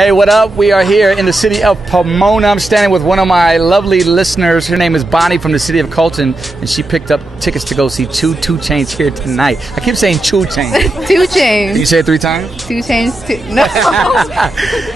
Hey, what up? We are here in the city of Pomona. I'm standing with one of my lovely listeners. Her name is Bonnie from the city of Colton, and she picked up tickets to go see two Two Chainz here tonight. I keep saying Two Chainz. Two chains. Can you say it three times? Two chains. Two. No.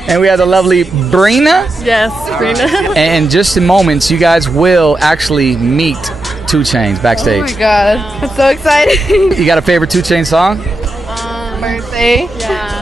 And we have the lovely Brina. Yes, Brina. And in just in moments, you guys will actually meet Two Chainz backstage. oh backstage. my god, that's so exciting. You got a favorite Two Chainz song? Um, Birthday. yeah.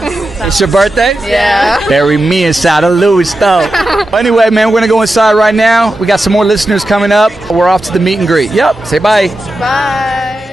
It's your birthday? Yeah. Bury me inside of Louis though. anyway, man, we're gonna go inside right now. We got some more listeners coming up. We're off to the meet and greet. Yep. Say bye. Bye.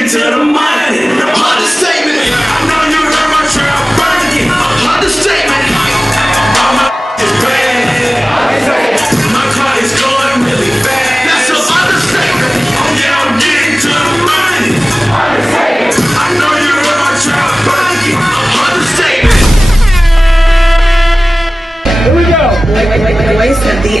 The. The.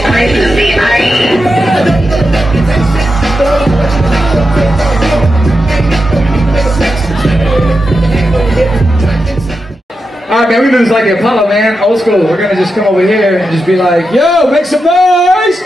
All right, man, we do this like Apollo, man. Old school. We're gonna just come over here and just be like, yo, make some noise.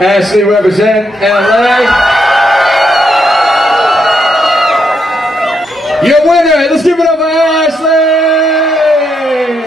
Ashley represent LA. Your winner. Let's give it up for Ashley.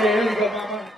There you go, mama.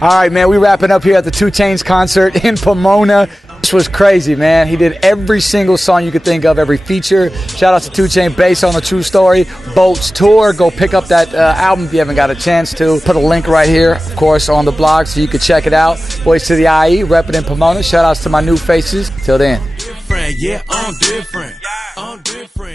All right, man, we wrapping up here at the Two Chainz concert in Pomona. This was crazy, man. He did every single song you could think of, every feature. Shout out to Two Chain based on a true story. Boats Tour. Go pick up that uh, album if you haven't got a chance to. Put a link right here, of course, on the blog so you can check it out. Voice to the IE, repping in Pomona. Shout outs to my new faces. Till then. Different, yeah, I'm different.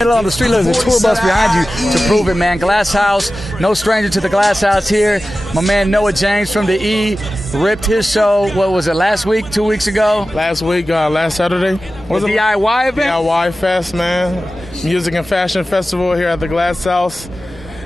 Middle on the street, there's a tour bus behind you to prove it, man. Glass House, no stranger to the Glass House here. My man Noah James from the E ripped his show. What was it? Last week, two weeks ago. Last week, uh, last Saturday, Was was the it DIY event? DIY Fest, man? Music and Fashion Festival here at the Glass House.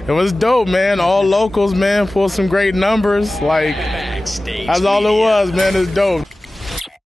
It was dope, man. All locals, man. Pulled some great numbers. Like, that's all it was, man. It's dope.